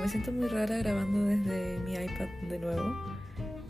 me siento muy rara grabando desde mi iPad de nuevo.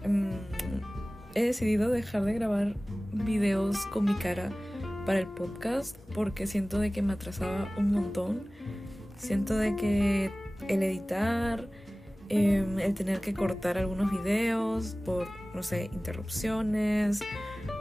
Mm, he decidido dejar de grabar videos con mi cara para el podcast porque siento de que me atrasaba un montón. Siento de que el editar, em, el tener que cortar algunos videos por, no sé, interrupciones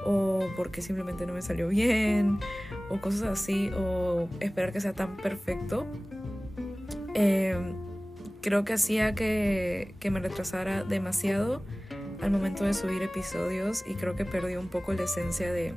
o porque simplemente no me salió bien o cosas así o esperar que sea tan perfecto. Em, creo que hacía que, que me retrasara demasiado al momento de subir episodios y creo que perdí un poco la esencia de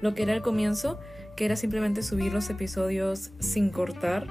lo que era el comienzo, que era simplemente subir los episodios sin cortar,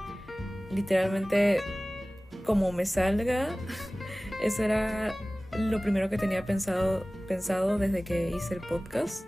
literalmente como me salga. Eso era lo primero que tenía pensado, pensado desde que hice el podcast,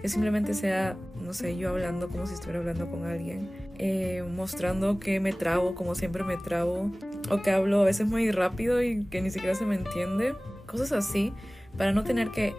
que simplemente sea, no sé, yo hablando como si estuviera hablando con alguien, eh, mostrando que me trabo como siempre me trabo, o que hablo a veces muy rápido y que ni siquiera se me entiende, cosas así, para no tener que,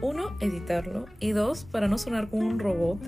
uno, editarlo, y dos, para no sonar como un robot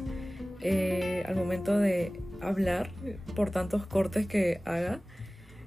eh, al momento de hablar por tantos cortes que haga.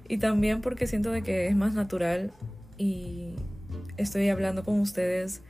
Y también porque siento de que es más natural y estoy hablando con ustedes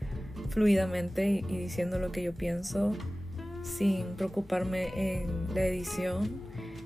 fluidamente y, diciendo lo que yo pienso sin preocuparme en la edición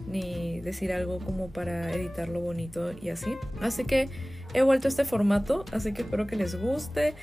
ni decir algo como para editarlo bonito y así. Así que he vuelto a este formato, así que espero que les guste.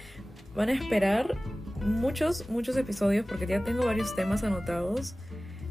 Van a esperar muchos, muchos episodios porque ya tengo varios temas anotados.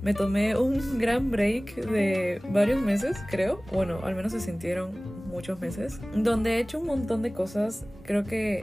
Me tomé un gran break de varios meses, creo. Bueno, al menos se sintieron muchos meses. Donde he hecho un montón de cosas. Creo que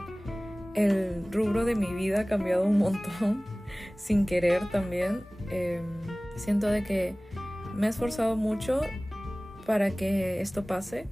el rubro de mi vida ha cambiado un montón. sin querer también. Em, siento de que me he esforzado mucho para que esto pase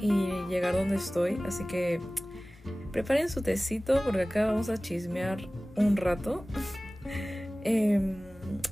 y llegar donde estoy. Así que preparen su tecito porque acá vamos a chismear un rato. eh,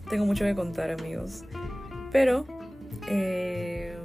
tengo mucho que contar, amigos. Pero, eh,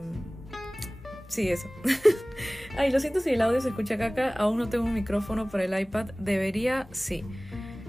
sí, eso. Ay, lo siento si el audio se escucha caca. Aún no tengo un micrófono para el iPad. Debería, sí.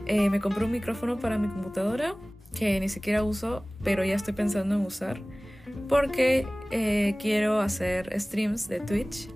Eh, me compré un micrófono para mi computadora que ni siquiera uso, pero ya estoy pensando en usar. Porque eh, quiero hacer streams de Twitch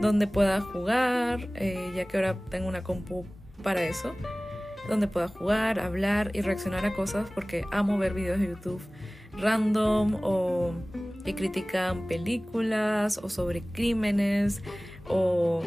donde pueda jugar, ya que ahora tengo una compu para eso donde pueda jugar, hablar y reaccionar a cosas porque amo ver videos de YouTube random o que critican películas o sobre crímenes o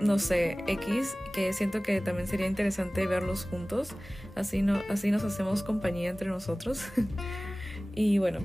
no sé, X, que siento que también sería interesante verlos juntos, así, no, así nos hacemos compañía entre nosotros. y bueno,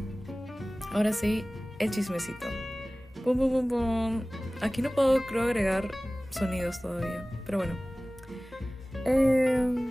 ahora sí, el chismecito. Pum, pum, pum, pum. Aquí no puedo, creo, agregar sonidos todavía, pero bueno. Eh,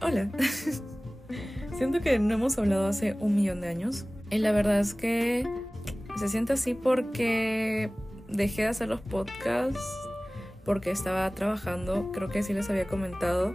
hola. Siento que no hemos hablado hace un millón de años. Y la verdad es que se siente así porque dejé de hacer los podcasts porque estaba trabajando, creo que sí les había comentado,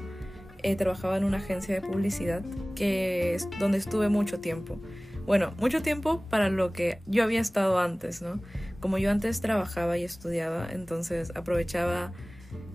eh, trabajaba en una agencia de publicidad que es donde estuve mucho tiempo. Bueno, mucho tiempo para lo que yo había estado antes, ¿no? Como yo antes trabajaba y estudiaba, entonces aprovechaba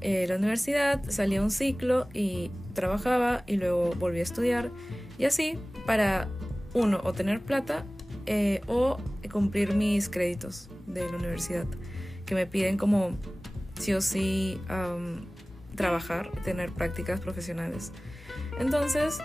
eh, la universidad, salía un ciclo y trabajaba y luego volví a estudiar y así para uno o tener plata eh, o cumplir mis créditos de la universidad que me piden como sí o sí trabajar, tener prácticas profesionales. Entonces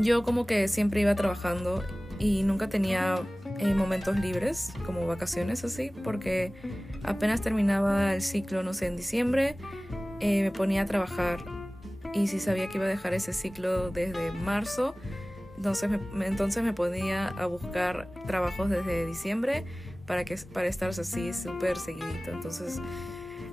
yo como que siempre iba trabajando y nunca tenía eh, momentos libres como vacaciones así porque apenas terminaba el ciclo no sé en diciembre eh, me ponía a trabajar y si sabía que iba a dejar ese ciclo desde marzo, entonces me, entonces me ponía a buscar trabajos desde diciembre para, que, para estar así súper seguidito. Entonces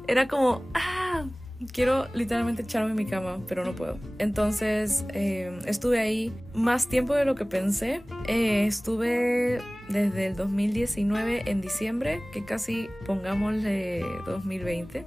era como, ah, quiero literalmente echarme en mi cama, pero no puedo. Entonces eh, estuve ahí más tiempo de lo que pensé. Eh, estuve desde el 2019 en diciembre, que casi pongámosle 2020.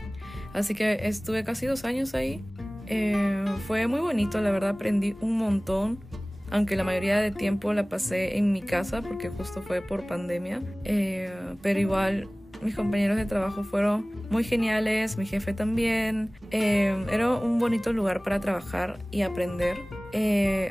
Así que estuve casi dos años ahí. Eh, fue muy bonito, la verdad aprendí un montón. Aunque la mayoría de tiempo la pasé en mi casa porque justo fue por pandemia. Eh, pero igual mis compañeros de trabajo fueron muy geniales, mi jefe también. Eh, era un bonito lugar para trabajar y aprender.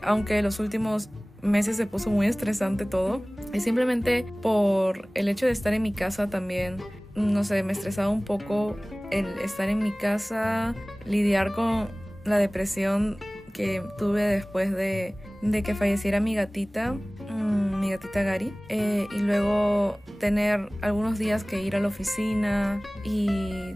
aunque los últimos meses se puso muy estresante todo. Y simplemente por el hecho de estar en mi casa también no sé, me estresaba un poco el estar en mi casa, lidiar con la depresión que tuve después de, que falleciera mi gatita, mm, mi gatita Gary, eh, y luego tener algunos días que ir a la oficina y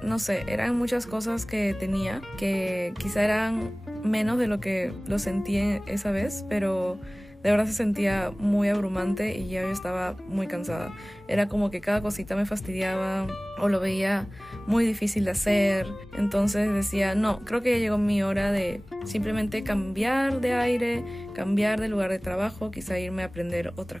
no sé, eran muchas cosas que tenía que quizá eran menos de lo que lo sentí esa vez, pero de verdad se sentía muy abrumante y ya yo estaba muy cansada. Era como que cada cosita me fastidiaba o lo veía muy difícil de hacer. Entonces decía, no, creo que ya llegó mi hora de simplemente cambiar de aire, cambiar de lugar de trabajo, quizá irme a aprender otra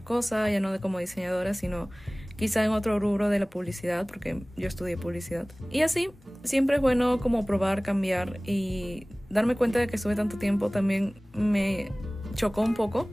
cosa, ya no de como diseñadora, sino quizá en otro rubro de la publicidad, porque yo estudié publicidad. Y así, siempre es bueno como probar, cambiar y darme cuenta de que estuve tanto tiempo también me chocó un poco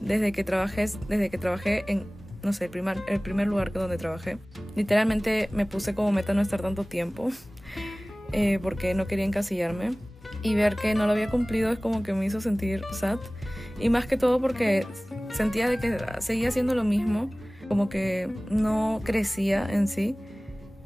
desde que trabajé, desde que trabajé en, no sé, el primer, el primer lugar donde trabajé. Literalmente me puse como meta no estar tanto tiempo eh, porque no quería encasillarme. Y ver que no lo había cumplido es como que me hizo sentir sad. Y más que todo porque sentía de que seguía haciendo lo mismo, como que no crecía en sí.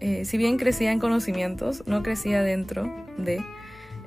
Eh, si bien crecía en conocimientos, no crecía dentro de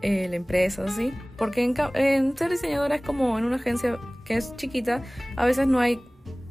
eh, la empresa, ¿sí? Porque en, en, ser diseñadora es como en una agencia que es chiquita, a veces no hay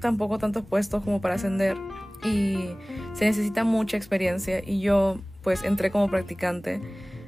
tampoco tantos puestos como para ascender y se necesita mucha experiencia y yo pues entré como practicante.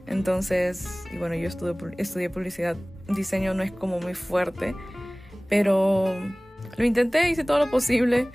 Entonces, y bueno, yo estudié, estudié publicidad, diseño no es como muy fuerte, pero lo intenté, hice todo lo posible.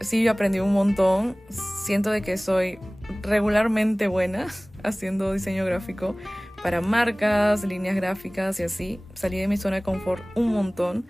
Sí, yo aprendí un montón. Siento de que soy regularmente buena haciendo diseño gráfico, para marcas, líneas gráficas y así. Salí de mi zona de confort un montón,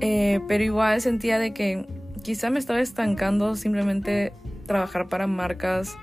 eh, pero igual sentía de que quizá me estaba estancando simplemente trabajar para marcas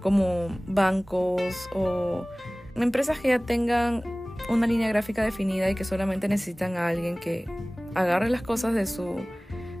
como bancos o empresas que ya tengan una línea gráfica definida y que solamente necesitan a alguien que agarre las cosas de su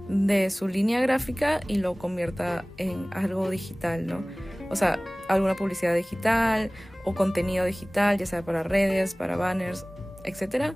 de su línea gráfica y lo convierta en algo digital, ¿no? O sea, alguna publicidad digital o contenido digital, ya sea para redes, para banners, etc.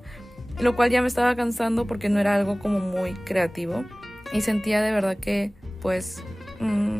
Lo cual ya me estaba cansando porque no era algo como muy creativo y sentía de verdad que pues mm,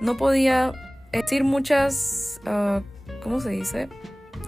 no podía decir muchas, uh, ¿cómo se dice?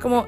Como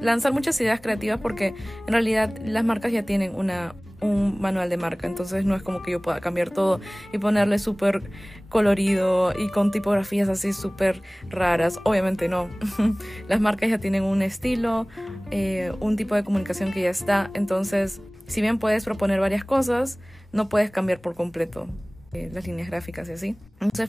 lanzar muchas ideas creativas porque en realidad las marcas ya tienen una, un manual de marca, entonces no es como que yo pueda cambiar todo y ponerle súper colorido y con tipografías así súper raras. Obviamente no. Las marcas ya tienen un estilo, eh, un tipo de comunicación que ya está, entonces si bien puedes proponer varias cosas, no puedes cambiar por completo eh, las líneas gráficas y así. Entonces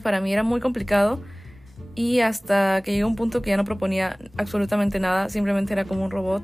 para mí era muy complicado y hasta que llegó un punto que ya no proponía absolutamente nada, simplemente era como un robot.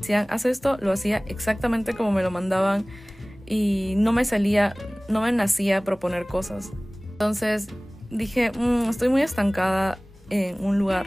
Si hace esto, lo hacía exactamente como me lo mandaban y no me salía, no me nacía proponer cosas. Entonces dije, mm, estoy muy estancada en un lugar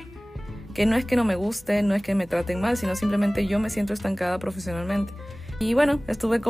que no es que no me guste, no es que me traten mal, sino simplemente yo me siento estancada profesionalmente. Y bueno, estuve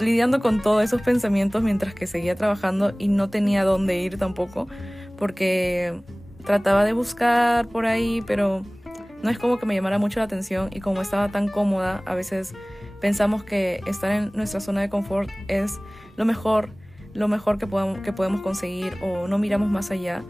lidiando con todos esos pensamientos mientras que seguía trabajando y no tenía dónde ir tampoco, porque trataba de buscar por ahí, pero no es como que me llamara mucho la atención y como estaba tan cómoda, a veces pensamos que estar en nuestra zona de confort es lo mejor, lo mejor que podemos, que podemos conseguir o no miramos más allá.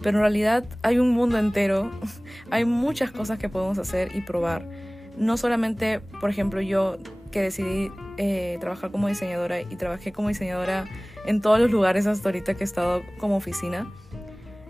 Pero en realidad hay un mundo entero, hay muchas cosas que podemos hacer y probar. No solamente, por ejemplo, yo que decidí eh, trabajar como diseñadora y trabajé como diseñadora en todos los lugares hasta ahorita que he estado como oficina.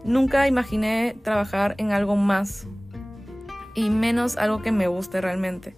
Nunca imaginé trabajar en algo más y menos algo que me guste realmente.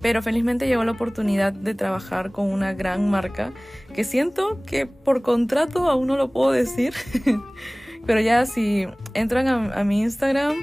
Pero felizmente llegó la oportunidad de trabajar con una gran marca que siento que por contrato aún no lo puedo decir. Pero ya si entran a, mi Instagram,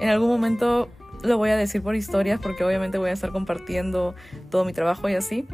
en algún momento lo voy a decir por historias porque obviamente voy a estar compartiendo todo mi trabajo y así.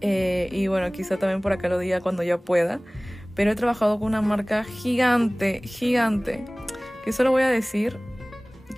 Eh, y bueno, quizá también por acá lo diga cuando ya pueda. Pero he trabajado con una marca gigante, gigante. Que solo voy a decir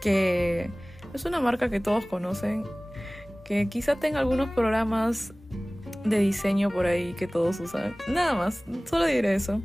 que es una marca que todos conocen que quizá tenga algunos programas de diseño por ahí que todos usan. Nada más, solo diré eso.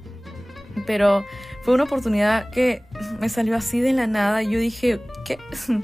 Pero fue una oportunidad que me salió así de la nada. Y yo dije, ¿qué?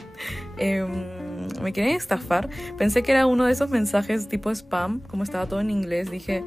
Em, me quieren estafar. Pensé que era uno de esos mensajes tipo spam, como estaba todo en inglés. Dije,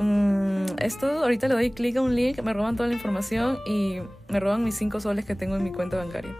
mm, esto ahorita le doy clic a un link, me roban toda la información y me roban mis 5 soles que tengo en mi cuenta bancaria.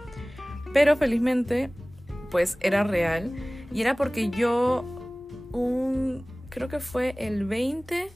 Pero felizmente, pues era real. Y era porque yo, creo que fue el 20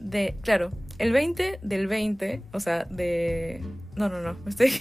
de, claro, el 20 del 20, o sea, de... No, no, no, me estoy...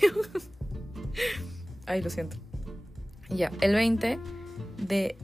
Ay, lo siento. Ya, el 20 de...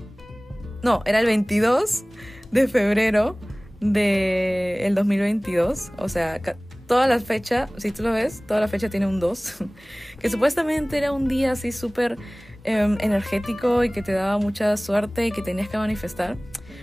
No, era el 22 de febrero el 2022. O sea, toda la fecha, si tú lo ves, toda la fecha tiene un 2. que supuestamente era un día así súper em, energético y que te daba mucha suerte y que tenías que manifestar.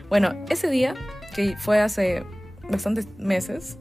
Bueno, ese día, que fue hace bastantes meses,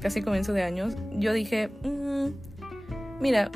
casi comienzo de años, yo dije, mm, mira,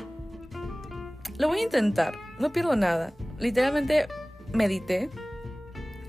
lo voy a intentar, no pierdo nada. Literalmente medité,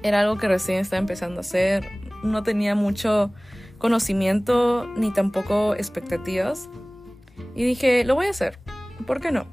era algo que recién estaba empezando a hacer, no tenía mucho conocimiento ni tampoco expectativas. Y dije, lo voy a hacer, ¿por qué no?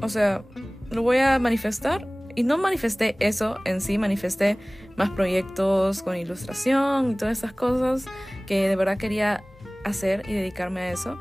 O sea, lo voy a manifestar y no manifesté eso en sí, manifesté más proyectos con ilustración y todas esas cosas que de verdad quería hacer y dedicarme a eso.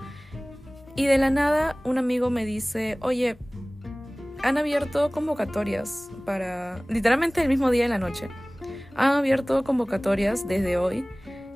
Y de la nada un amigo me dice, oye, han abierto convocatorias para, literalmente el mismo día de la noche, han abierto convocatorias desde hoy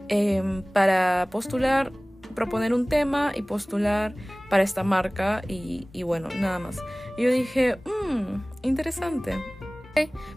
em, para postular, proponer un tema y postular para esta marca y, bueno, nada más. Y yo dije, mmm, interesante.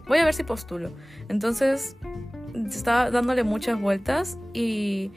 voy a ver si postulo. Entonces, estaba dándole muchas vueltas y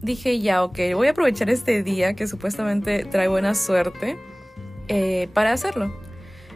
dije, ya, ok, voy a aprovechar este día que supuestamente trae buena suerte eh, para hacerlo.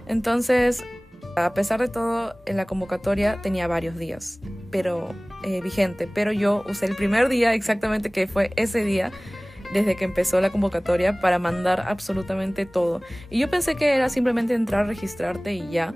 Entonces, a pesar de todo, en la convocatoria tenía varios días, pero eh, vigente. Pero yo usé el primer día exactamente que fue ese día desde que empezó la convocatoria para mandar absolutamente todo. Y yo pensé que era simplemente entrar, registrarte y ya.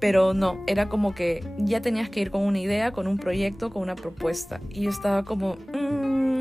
Pero no, era como que ya tenías que ir con una idea, con un proyecto, con una propuesta. Y yo estaba como... Mm,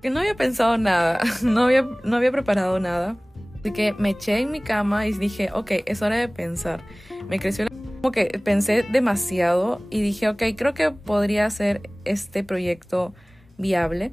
que no había pensado nada, no había, no había preparado nada. Así que me eché en mi cama y dije, ok, es hora de pensar. Me creció como que pensé demasiado y dije, ok, creo que podría ser este proyecto viable.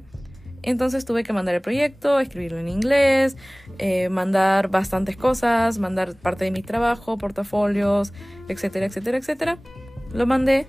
Entonces tuve que mandar el proyecto, escribirlo en inglés, eh, mandar bastantes cosas, mandar parte de mi trabajo, portafolios, etcétera, etcétera, etcétera. Lo mandé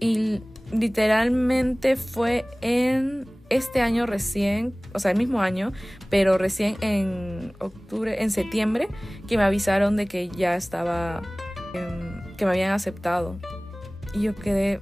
y literalmente fue en este año recién, o sea, el mismo año, pero recién en octubre, en septiembre, que me avisaron de que ya estaba, em, que me habían aceptado. Y yo quedé,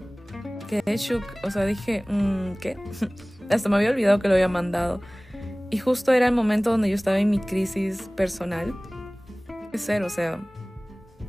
quedé shook, o sea, dije, mm, ¿qué? Hasta me había olvidado que lo había mandado. Y justo era el momento donde yo estaba en mi crisis personal. Es ser, o sea,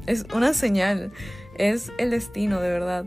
es una señal, es el destino, de verdad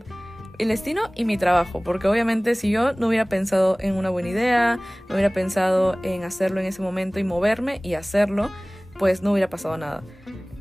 el destino y mi trabajo, porque obviamente si yo no hubiera pensado en una buena idea, no hubiera pensado en hacerlo en ese momento y moverme y hacerlo, pues no hubiera pasado nada.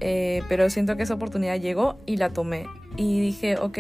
Eh, pero siento que esa oportunidad llegó y la tomé. Y dije, ok,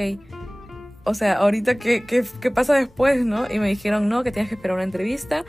o sea, ahorita qué, qué, qué pasa después, ¿no? Y me dijeron, no, que tienes que esperar una entrevista.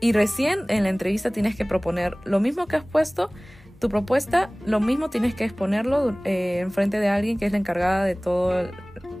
Y recién en la entrevista tienes que proponer lo mismo que has puesto, tu propuesta, lo mismo tienes que exponerlo eh, en frente de alguien que es la encargada de todo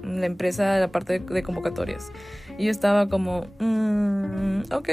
la empresa, la parte de, convocatorias. Y yo estaba como, mm, ok,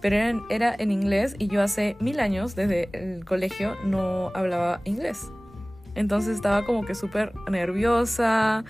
pero era, era en inglés y yo hace mil años, desde el colegio, no hablaba inglés. Entonces estaba como que súper nerviosa,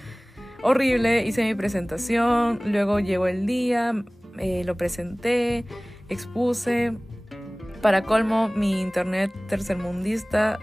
horrible, hice mi presentación, luego llegó el día, eh, lo presenté, expuse. Para colmo, mi internet tercermundista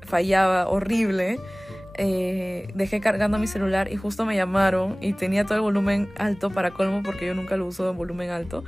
fallaba horrible. Eh, dejé cargando mi celular y justo me llamaron y tenía todo el volumen alto para colmo porque yo nunca lo uso en volumen alto.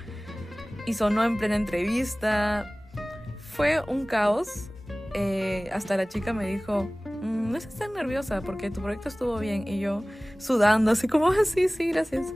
Y sonó en plena entrevista. Fue un caos. Eh, hasta la chica me dijo, mm, no estás tan nerviosa porque tu proyecto estuvo bien. Y yo sudando, así como, ah, sí, gracias.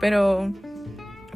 Pero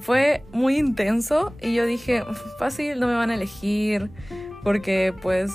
fue muy intenso y yo dije, fácil, no me van a elegir porque pues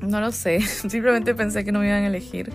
no lo sé, simplemente pensé que no me iban a elegir.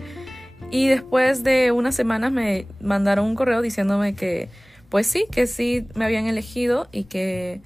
Y después de unas semanas me mandaron un correo diciéndome que, pues sí, que sí me habían elegido y que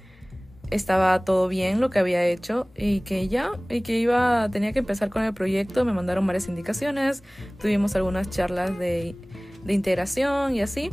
estaba todo bien lo que había hecho y que ya, y que iba, tenía que empezar con el proyecto, me mandaron varias indicaciones, tuvimos algunas charlas de, de integración y así,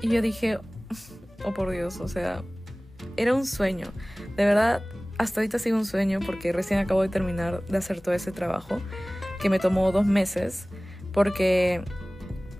y yo dije, oh por Dios, o sea, era un sueño, de verdad, hasta ahorita sigue un sueño porque recién acabo de terminar de hacer todo ese trabajo, que me tomó dos meses, porque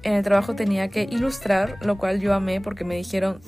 en el trabajo tenía que ilustrar, lo cual yo amé porque me dijeron,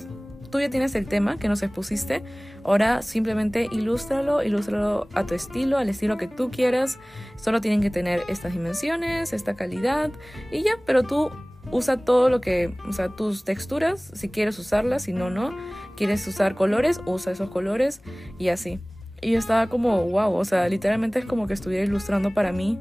tú ya tienes el tema que nos expusiste, ahora simplemente ilústralo, ilústralo a tu estilo, al estilo que tú quieras, solo tienen que tener estas dimensiones, esta calidad y ya, pero tú usa todo lo que, o sea, tus texturas, si quieres usarlas, si no, no, quieres usar colores, usa esos colores y así. Y yo estaba como, wow, o sea, literalmente es como que estuviera ilustrando para mí,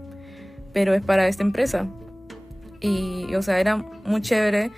pero es para esta empresa. Y, o sea, era muy chévere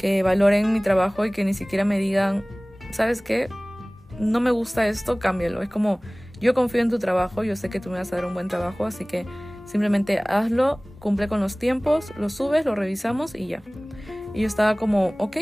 que valoren mi trabajo y que ni siquiera me digan, ¿sabes qué? No me gusta esto, cámbialo. Es como, yo confío en tu trabajo, yo sé que tú me vas a dar un buen trabajo, así que simplemente hazlo, cumple con los tiempos, lo subes, lo revisamos y ya. Y yo estaba como, ok.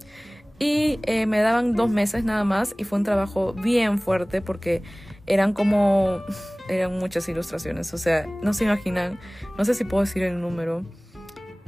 y eh, me daban dos meses nada más y fue un trabajo bien fuerte porque eran como, eran muchas ilustraciones, o sea, no se imaginan, no sé si puedo decir el número,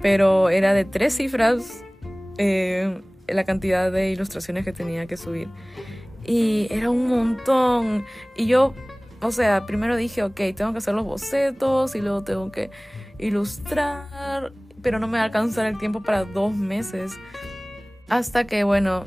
pero era de tres cifras eh, la cantidad de ilustraciones que tenía que subir. Y era un montón. Y yo, o sea, primero dije, ok, tengo que hacer los bocetos y luego tengo que ilustrar, pero no me va a alcanzar el tiempo para dos meses. Hasta que, bueno,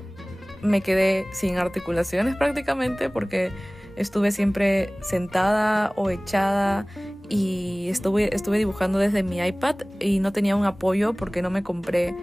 me quedé sin articulaciones prácticamente porque estuve siempre sentada o echada y estuve, estuve dibujando desde mi iPad y no tenía un apoyo porque no me compré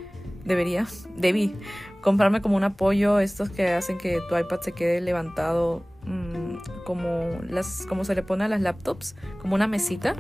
debería, debí comprarme como un apoyo, estos que hacen que tu iPad se quede levantado mm, como, las, como se le pone a las laptops, como una mesita.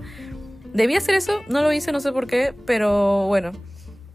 Debí hacer eso, no lo hice, no sé por qué, pero bueno,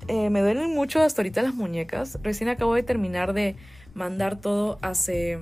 eh, me duelen mucho hasta ahorita las muñecas. Recién acabo de terminar de mandar todo hace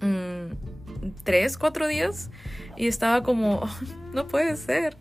mm, tres, cuatro días y estaba como, no puede ser.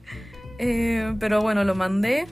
Eh, pero bueno, lo mandé,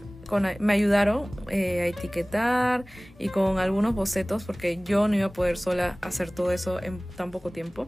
me ayudaron eh, a etiquetar y con algunos bocetos porque yo no iba a poder sola hacer todo eso en tan poco tiempo.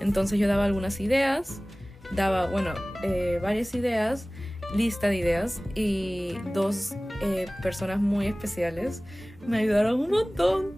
Entonces yo daba algunas ideas, daba, bueno, eh, varias ideas, lista de ideas y dos eh, personas muy especiales me ayudaron un montón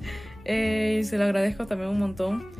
y se lo agradezco también un montón.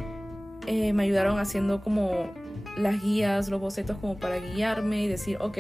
me ayudaron haciendo como las guías, los bocetos como para guiarme y decir, ok,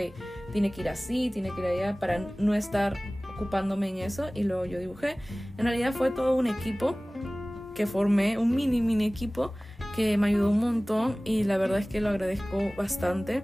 tiene que ir así, tiene que ir allá, para no estar ocupándome en eso. Y luego yo dibujé. En realidad fue todo un equipo que formé, un mini, mini equipo que me ayudó un montón y la verdad es que lo agradezco bastante.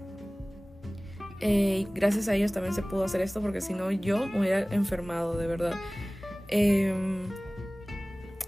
Eh, gracias a ellos también se pudo hacer esto porque si no yo me hubiera enfermado de verdad. Em,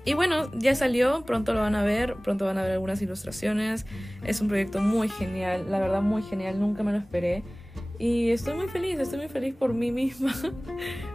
y bueno, ya salió, pronto lo van a ver, pronto van a ver algunas ilustraciones. Es un proyecto muy genial, la verdad muy genial, nunca me lo esperé. Y estoy muy feliz, estoy muy feliz por mí misma,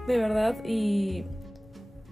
de verdad. Y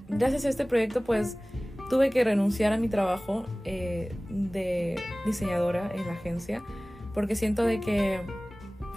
gracias a este proyecto pues tuve que renunciar a mi trabajo eh, de diseñadora en la agencia porque siento de que,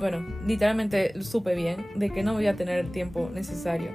bueno, literalmente supe bien de que no voy a tener el tiempo necesario.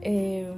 Eh,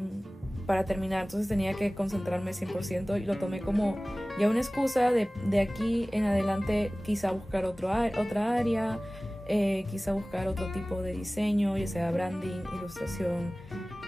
para terminar, entonces tenía que concentrarme 100% y lo tomé como ya una excusa de, de aquí en adelante quizá buscar otro, otra área, eh, quizá buscar otro tipo de diseño, ya sea branding, ilustración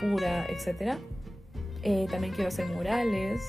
pura, etc. Eh, también quiero hacer murales,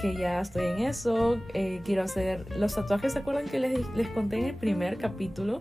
que ya estoy en eso. Eh, quiero hacer los tatuajes, ¿se acuerdan que les, les conté en el primer capítulo?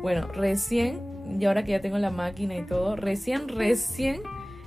Bueno, recién, y ahora que ya tengo la máquina y todo, recién, recién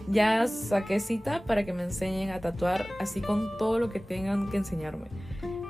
ya saqué cita para que me enseñen a tatuar así con todo lo que tengan que enseñarme.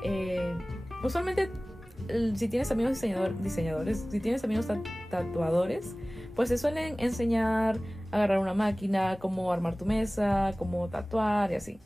Eh, usualmente, si tienes amigos diseñador, diseñadores, si tienes amigos tatuadores, pues se suelen enseñar a agarrar una máquina, cómo armar tu mesa, cómo tatuar y así.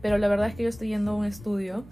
Pero la verdad es que yo estoy yendo a un estudio.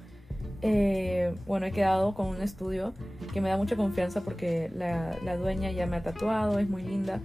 Eh, bueno, he quedado con un estudio que me da mucha confianza porque la, la dueña ya me ha tatuado, es muy linda.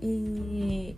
Y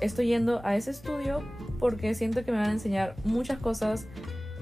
estoy yendo a ese estudio porque siento que me van a enseñar muchas cosas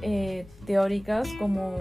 eh, teóricas como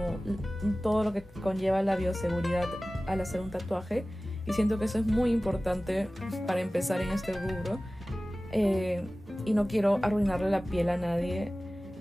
todo lo que conlleva la bioseguridad al hacer un tatuaje y siento que eso es muy importante para empezar en este rubro eh, y no quiero arruinarle la piel a nadie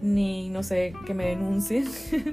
ni no sé que me denuncien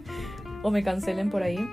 o me cancelen por ahí.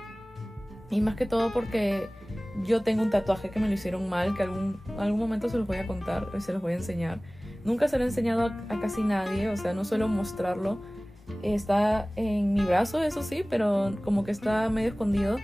Y más que todo porque yo tengo un tatuaje que me lo hicieron mal, que algún, algún momento se los voy a contar y se los voy a enseñar. Nunca se lo he enseñado a, casi nadie, o sea, no suelo mostrarlo. Está en mi brazo, eso sí, pero como que está medio escondido.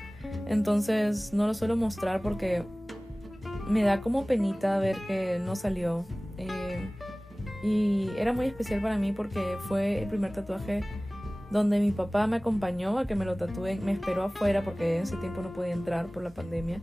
Entonces no lo suelo mostrar porque me da como penita ver que no salió. Eh, y era muy especial para mí porque fue el primer tatuaje donde mi papá me acompañó a que me lo tatúe, me esperó afuera porque en ese tiempo no podía entrar por la pandemia.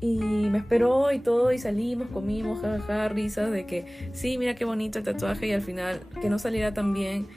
Y me esperó y todo y salimos, comimos, jajaja, risas de que sí, mira qué bonito el tatuaje y al final que no saliera tan bien.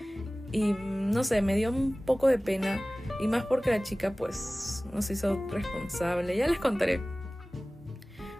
Y no sé, me dio un poco de pena y más porque la chica pues nos hizo responsable, ya les contaré.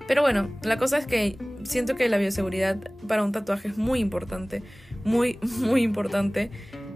Pero bueno, la cosa es que siento que la bioseguridad para un tatuaje es muy importante, muy, muy importante.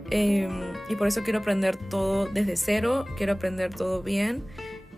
Em, y por eso quiero aprender todo desde cero, quiero aprender todo bien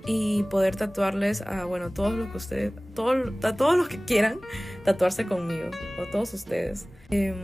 y poder tatuarles a, bueno, todos los que ustedes, todo, a todos los que quieran tatuarse conmigo, o todos ustedes. Em,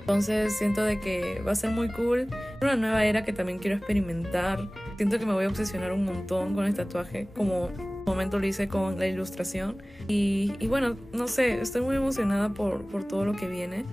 entonces siento de que va a ser muy cool. Una nueva era que también quiero experimentar. Siento que me voy a obsesionar un montón con el tatuaje, como momento lo hice con la ilustración. Y, y bueno, no sé, estoy muy emocionada por, por todo lo que viene.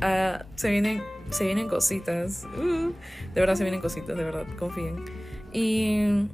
Ah, se vienen se vienen cositas. Uh, de verdad se vienen cositas, de verdad, confíen. Y,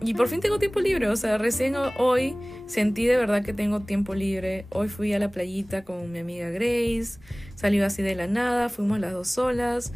y por fin tengo tiempo libre, o sea, recién hoy sentí de verdad que tengo tiempo libre. Hoy fui a la playita con mi amiga Grace, salió así de la nada, fuimos las dos solas.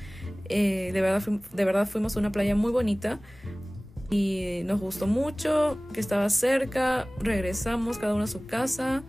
Eh, de, verdad, de verdad fuimos a una playa muy bonita y nos gustó mucho, que estaba cerca, regresamos cada uno a su casa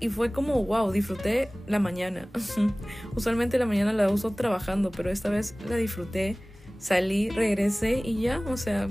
y fue como, wow, disfruté la mañana. Usualmente la mañana la uso trabajando, pero esta vez la disfruté. Salí, regresé y ya, o sea,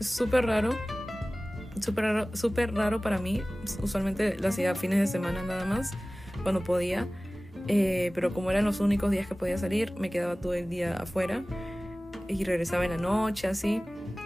súper raro. Súper raro, súper raro para mí. Usualmente lo hacía fines de semana nada más, cuando podía. Eh, pero como eran los únicos días que podía salir, me quedaba todo el día afuera y regresaba en la noche, así.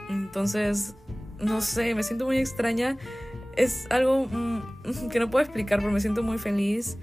Entonces, no sé, me siento muy extraña es algo mm, que no puedo explicar, pero me siento muy feliz.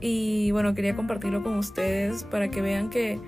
Y bueno, quería compartirlo con ustedes para que vean que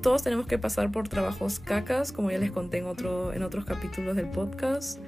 todos tenemos que pasar por trabajos cacas, como ya les conté en, otro, en otros capítulos del podcast.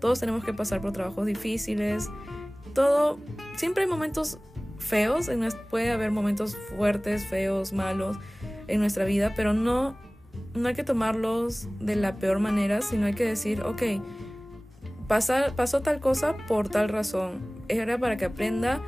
Todos tenemos que pasar por trabajos difíciles. Todo, siempre hay momentos feos, puede haber momentos fuertes, feos, malos en nuestra vida, pero no, no hay que tomarlos de la peor manera, sino hay que decir, ok, pasó tal cosa por tal razón. Era para que aprenda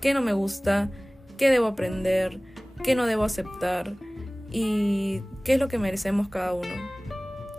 qué no me gusta, qué debo aprender, qué no debo aceptar y qué es lo que merecemos cada uno.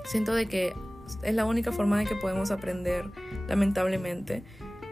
Siento de que es la única forma de que podemos aprender, lamentablemente,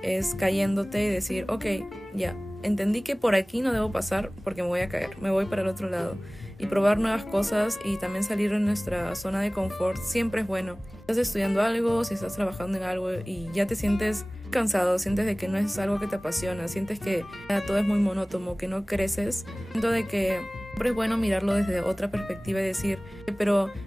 es cayéndote y decir, ok, ya, entendí que por aquí no debo pasar porque me voy a caer, me voy para el otro lado y probar nuevas cosas y también salir de nuestra zona de confort siempre es bueno. Si estás estudiando algo, si estás trabajando en algo y ya te sientes cansado, sientes de que no es algo que te apasiona, sientes que todo es muy monótono, que no creces, siento de que siempre es bueno mirarlo desde otra perspectiva y decir, pero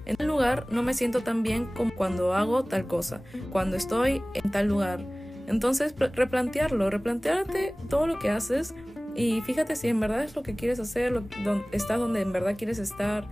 en tal lugar no me siento tan bien como cuando hago tal cosa, cuando estoy en tal lugar. Entonces replantearlo, replantearte todo lo que haces y fíjate si en verdad es lo que quieres hacer, lo, estás donde en verdad quieres estar,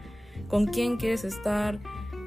con quién quieres estar,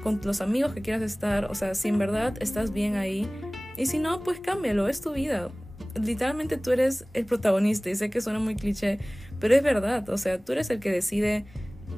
con los amigos que quieras estar, o sea, si en verdad estás bien ahí. Y si no, pues cámbialo, es tu vida. Literalmente tú eres el protagonista y sé que suena muy cliché, pero es verdad, o sea, tú eres el que decide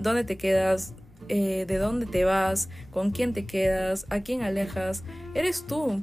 dónde te quedas, eh, de dónde te vas, con quién te quedas, a quién alejas. Eres tú.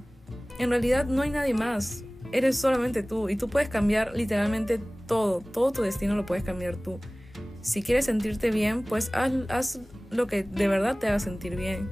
En realidad no hay nadie más eres solamente tú y tú puedes cambiar literalmente todo, todo tu destino lo puedes cambiar tú. Si quieres sentirte bien, pues haz, haz lo que de verdad te haga sentir bien.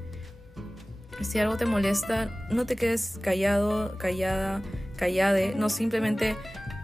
Si algo te molesta, no te quedes callado, callada, callade, no simplemente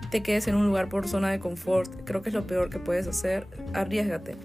te quedes en un lugar por zona de confort. Creo que es lo peor que puedes hacer. Arriesgate.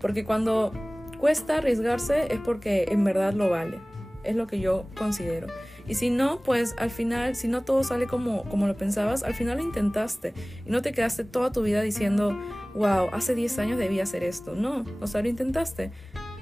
Porque cuando cuesta arriesgarse es porque en verdad lo vale. Es lo que yo considero. Y si no, pues al final, si no todo sale como, como lo pensabas, al final lo intentaste y no te quedaste toda tu vida diciendo, wow, hace 10 años debía hacer esto. No, o sea, lo intentaste.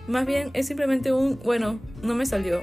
Más bien es simplemente un, bueno, no me salió,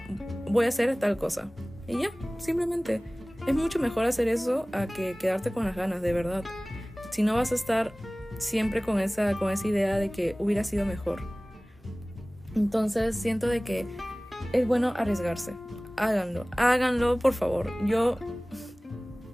voy a hacer tal cosa. Y ya, simplemente. Es mucho mejor hacer eso a que quedarte con las ganas, de verdad. Si no vas a estar siempre con esa, con esa idea de que hubiera sido mejor. Entonces siento de que es bueno arriesgarse háganlo, háganlo, por favor. Yo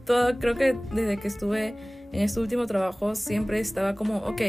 todo, creo que desde que estuve en este último trabajo siempre estaba como, ok,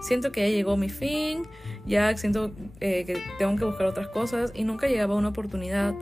siento que ya llegó mi fin, ya siento eh, que tengo que buscar otras cosas y nunca llegaba una oportunidad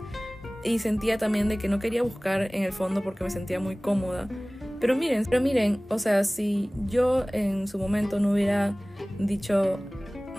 y sentía también de que no quería buscar en el fondo porque me sentía muy cómoda. Pero miren, pero miren, o sea, si yo en su momento no hubiera dicho,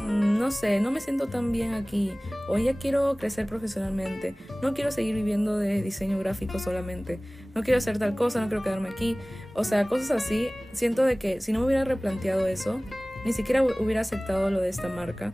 no sé, no me siento tan bien aquí, o ya quiero crecer profesionalmente, no quiero seguir viviendo de diseño gráfico solamente, no quiero hacer tal cosa, no quiero quedarme aquí, o sea, cosas así, siento de que si no hubiera replanteado eso, ni siquiera hubiera aceptado lo de esta marca,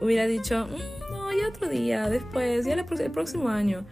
hubiera dicho, mm, no, ya otro día, después, ya el próximo año.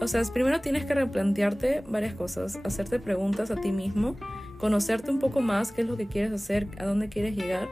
O sea, primero tienes que replantearte varias cosas, hacerte preguntas a ti mismo, conocerte un poco más qué es lo que quieres hacer, a dónde quieres llegar.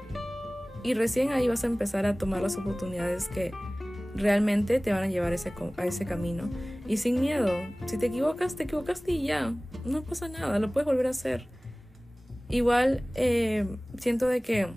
Y recién ahí vas a empezar a tomar las oportunidades que realmente te van a llevar a ese camino. Y sin miedo, si te equivocas, te equivocaste y ya, no pasa nada, lo puedes volver a hacer. Igual eh, siento de que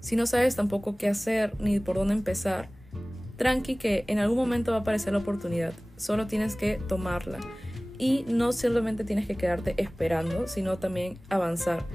si no sabes tampoco qué hacer ni por dónde empezar, tranqui que en algún momento va a aparecer la oportunidad. Solo tienes que tomarla. Y no solamente tienes que quedarte esperando, sino también avanzar.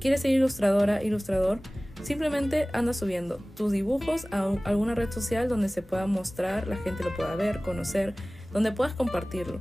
¿Quieres ser ilustradora, ilustrador? Simplemente anda subiendo tus dibujos a alguna red social donde se pueda mostrar, la gente lo pueda ver, conocer, donde puedas compartirlo.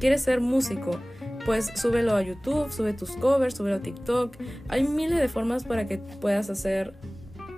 ¿Quieres ser músico? Pues súbelo a YouTube, sube tus covers, súbelo a TikTok. Hay miles de formas para que puedas hacer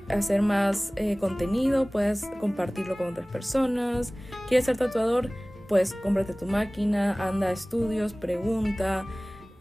hacer más eh, contenido, puedes compartirlo con otras personas. ¿Quieres ser tatuador? Pues cómprate tu máquina, anda a estudios, pregunta.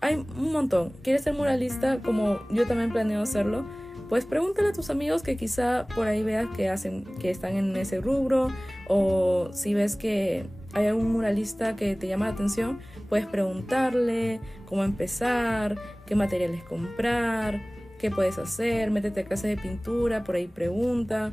Hay un montón. ¿Quieres ser muralista? Como yo también planeo hacerlo. Pues pregúntale a tus amigos que quizá por ahí veas que hacen, que están en ese rubro. O si ves que hay algún muralista que te llama la atención, puedes preguntarle cómo empezar, qué materiales comprar qué puedes hacer, métete a clases de pintura, por ahí pregunta.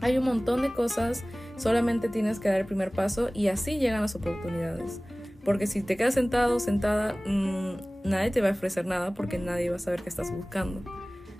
Hay un montón de cosas, solamente tienes que dar el primer paso y así llegan las oportunidades. Porque si te quedas sentado, sentada, mm, nadie te va a ofrecer nada porque nadie va a saber qué estás buscando.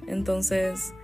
Entonces,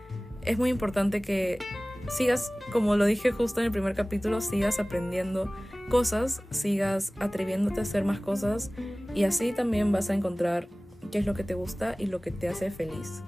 es muy importante que sigas, como lo dije justo en el primer capítulo, sigas aprendiendo cosas, sigas atreviéndote a hacer más cosas y así también vas a encontrar qué es lo que te gusta y lo que te hace feliz.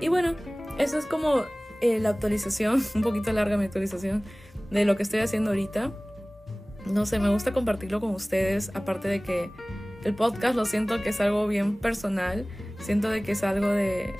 Y bueno, eso es como eh, la actualización, un poquito larga mi actualización de lo que estoy haciendo ahorita. No sé, me gusta compartirlo con ustedes, aparte de que el podcast lo siento que es algo bien personal, siento de que es algo de...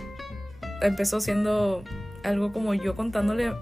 Empezó siendo algo como yo contándole,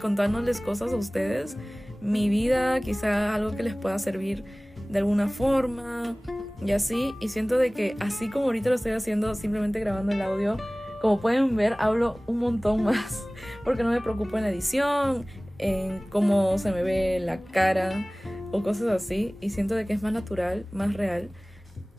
contándoles cosas a ustedes, mi vida, quizá algo que les pueda servir de alguna forma, y así, y siento de que así como ahorita lo estoy haciendo, simplemente grabando el audio, como pueden ver, hablo un montón más, porque no me preocupo en la edición, en cómo se me ve la cara o cosas así, y siento de que es más natural, más real.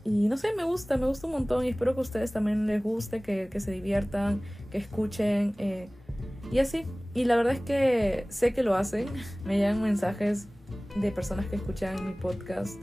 Y no sé, me gusta, me gusta un montón y espero que a ustedes también les guste, que, que se diviertan, que escuchen eh, y así. Y la verdad es que sé que lo hacen, me llegan mensajes de personas que escuchan mi podcast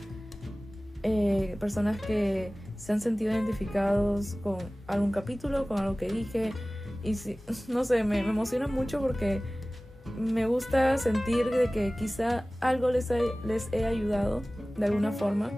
eh, personas que se han sentido identificados con algún capítulo, con algo que dije. Y si, no sé, me, emociona mucho porque me gusta sentir de que quizá algo les, les he ayudado de alguna forma.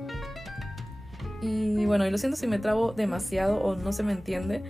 Y bueno, y lo siento si me trabo demasiado o no se me entiende.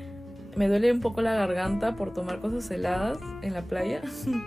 Me duele un poco la garganta por tomar cosas heladas en la playa.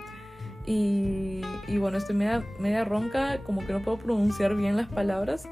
y, y bueno, estoy media, media ronca, como que no puedo pronunciar bien las palabras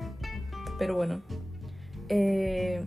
pero bueno. Eh,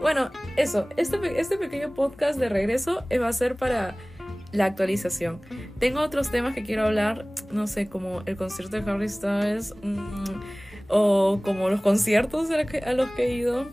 bueno, eso, este, este pequeño podcast de regreso va a ser para la actualización. Tengo otros temas que quiero hablar, no sé, como el concierto de Harry Styles mm, o como los conciertos a los que he ido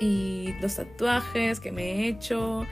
y los tatuajes que me he hecho.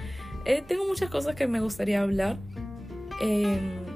Eh, tengo muchas cosas que me gustaría hablar. Em,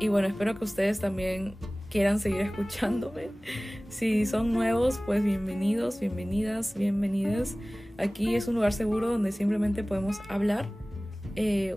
y bueno, espero que ustedes también quieran seguir escuchándome. Si son nuevos, pues bienvenidos, bienvenidas, bienvenidas. Aquí es un lugar seguro donde simplemente podemos hablar. Eh,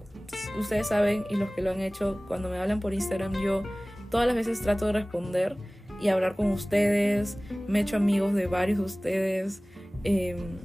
ustedes saben, y los que lo han hecho, cuando me hablan por Instagram, yo todas las veces trato de responder y hablar con ustedes. Me he hecho amigos de varios de ustedes. Em,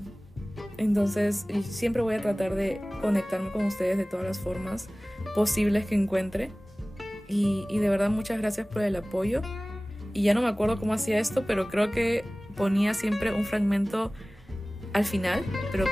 entonces, siempre voy a tratar de conectarme con ustedes de todas las formas posibles que encuentre. Y, y de verdad, muchas gracias por el apoyo. y ya no me acuerdo cómo hacía esto, pero creo que ponía siempre un fragmento al final, pero...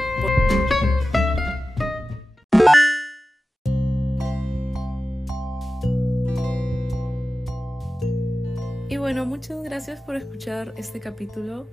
bueno, muchas gracias por escuchar este capítulo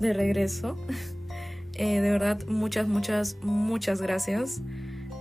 de regreso. Eh, de verdad, muchas, muchas, muchas gracias.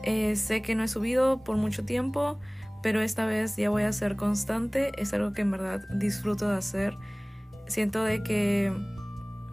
Eh, sé que no he subido por mucho tiempo, pero esta vez ya voy a ser constante. Es algo que en verdad disfruto de hacer. Siento de que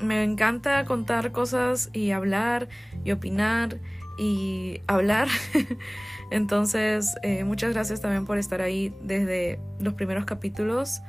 me encanta contar cosas y hablar y opinar y hablar. Entonces, eh, muchas gracias también por estar ahí desde los primeros capítulos.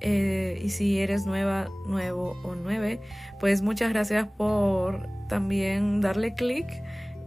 Eh, y si eres nueva, nuevo o nueve, pues muchas gracias por también darle clic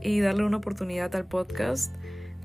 y darle una oportunidad al podcast.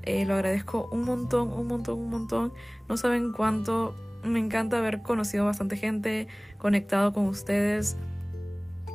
Eh, lo agradezco un montón, un montón, un montón. No saben cuánto me encanta haber conocido bastante gente, conectado con ustedes.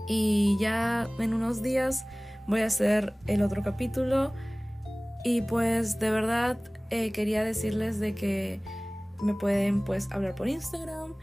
Y ya en unos días voy a hacer el otro capítulo. Y pues de verdad eh, quería decirles de que me pueden pues hablar por Instagram,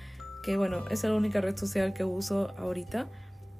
que bueno, es la única red social que uso ahorita.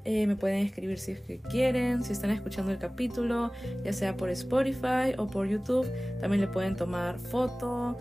Eh, me pueden escribir si es que quieren, si están escuchando el capítulo, ya sea por Spotify o por YouTube. También le pueden tomar foto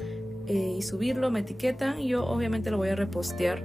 eh, y subirlo, me etiquetan yo obviamente lo voy a repostear.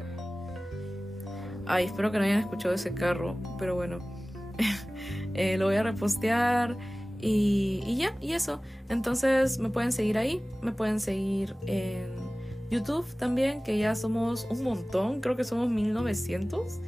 Ay, espero que no hayan escuchado ese carro, pero bueno, eh, lo voy a repostear y, y ya, y eso. Entonces me pueden seguir ahí, me pueden seguir en YouTube también, que ya somos un montón, creo que somos 1900.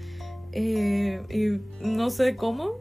Eh, y no sé cómo,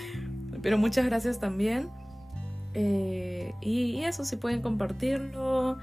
pero muchas gracias también. Eh, y, eso, si pueden compartirlo,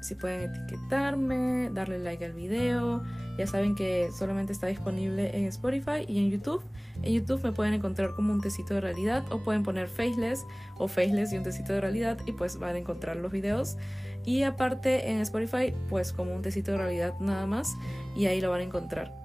si pueden etiquetarme, darle like al video. Ya saben que solamente está disponible en Spotify y en YouTube. En YouTube me pueden encontrar como un tecito de realidad o pueden poner faceless o faceless y un tecito de realidad y pues van a encontrar los videos. Y aparte en Spotify, pues como un tecito de realidad nada más. Y ahí lo van a encontrar.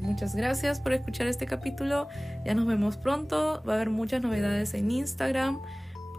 Muchas gracias por escuchar este capítulo. Ya nos vemos pronto. Va a haber muchas novedades en Instagram.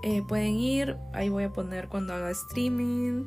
Eh, pueden ir. Ahí voy a poner cuando haga streaming.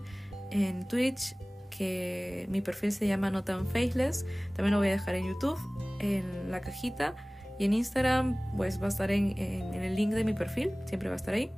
En Twitch. Que mi perfil se llama No Tan Faceless. También lo voy a dejar en YouTube. En la cajita. Y en Instagram, pues va a estar en el link de mi perfil. Siempre va a estar ahí.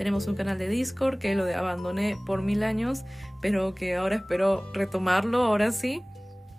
Tenemos un canal de Discord que lo abandoné por mil años, pero que ahora espero retomarlo, ahora sí.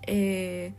Eh,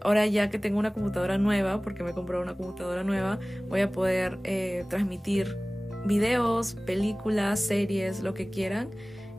ahora ya que tengo una computadora nueva, porque me he comprado una computadora nueva, voy a poder eh, transmitir videos, películas, series, lo que quieran.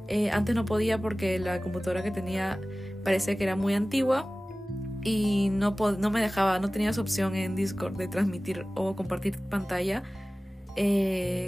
Eh, antes no podía porque la computadora que tenía parecía que era muy antigua y no, no me dejaba, no tenía esa opción en Discord de transmitir o compartir pantalla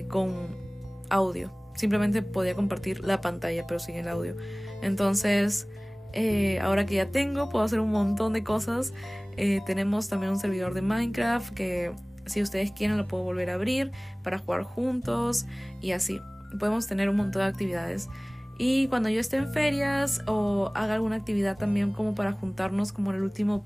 con audio. Simplemente podía compartir la pantalla, pero sin el audio. Entonces, eh, ahora que ya tengo, puedo hacer un montón de cosas. Eh, tenemos también un servidor de Minecraft que si ustedes quieren lo puedo volver a abrir para jugar juntos y así. Podemos tener un montón de actividades. Y cuando yo esté en ferias o haga alguna actividad también como para juntarnos como en el último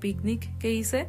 picnic que hice,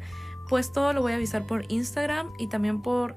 pues todo lo voy a avisar por Instagram y también por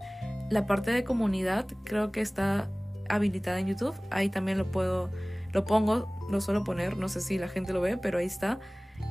la parte de comunidad. Creo que está habilitada en YouTube. Ahí también lo puedo, lo pongo, lo suelo poner, no sé si la gente lo ve, pero ahí está.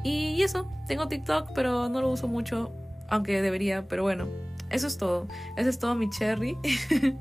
Y eso, tengo TikTok, pero no lo uso mucho, aunque debería, pero bueno, eso es todo. Eso es todo mi cherry.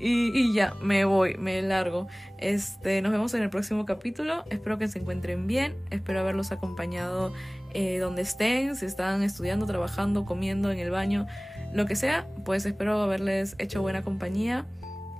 y, ya, me voy, me largo. Este, nos vemos en el próximo capítulo. Espero que se encuentren bien. Espero haberlos acompañado eh, donde estén, si están estudiando, trabajando, comiendo en el baño, lo que sea. Pues espero haberles hecho buena compañía.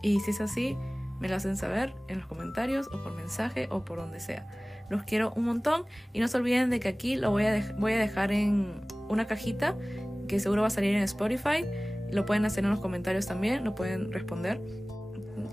Y si es así, me lo hacen saber en los comentarios o por mensaje o por donde sea. Los quiero un montón y no se olviden de que aquí lo voy a, voy a dejar en una cajita que seguro va a salir en Spotify. Lo pueden hacer en los comentarios también, lo pueden responder.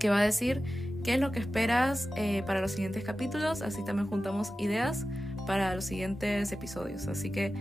Que va a decir qué es lo que esperas eh, para los siguientes capítulos. Así también juntamos ideas para los siguientes episodios. Así que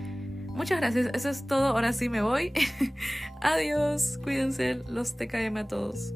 muchas gracias. Eso es todo. Ahora sí me voy. Adiós. Cuídense. Los TKM a todos.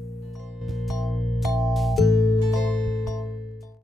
Música